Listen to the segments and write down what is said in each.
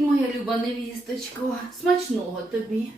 моя люба невісточко. Смачного тобі.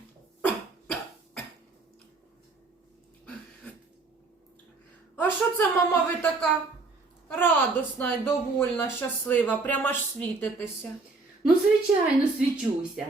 А що це, мама, ви така радосна і довольна, щаслива, прямо аж світитеся? Ну, звичайно, свічуся.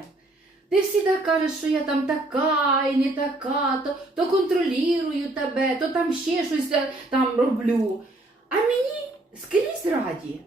Ти всіда кажеш, що я там така і не така, то, то контролюю тебе, то там ще щось там роблю. А мені скрізь раді.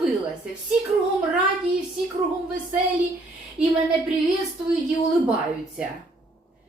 Де б я не з'явилася, всі кругом раді, всі кругом веселі, і мене привітствують і улибаються.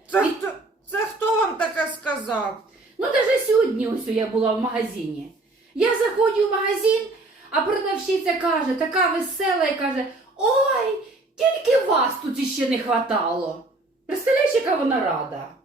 Це, І- хто, це хто вам таке сказав? Ну, навіть сьогодні ось я була в магазині. Я заходжу в магазин, а продавщиця каже, така весела, і каже: Ой, тільки вас тут іще не хватало. Представляєш, яка вона рада?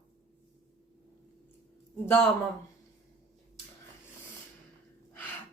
Да, мам.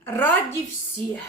Раді всі.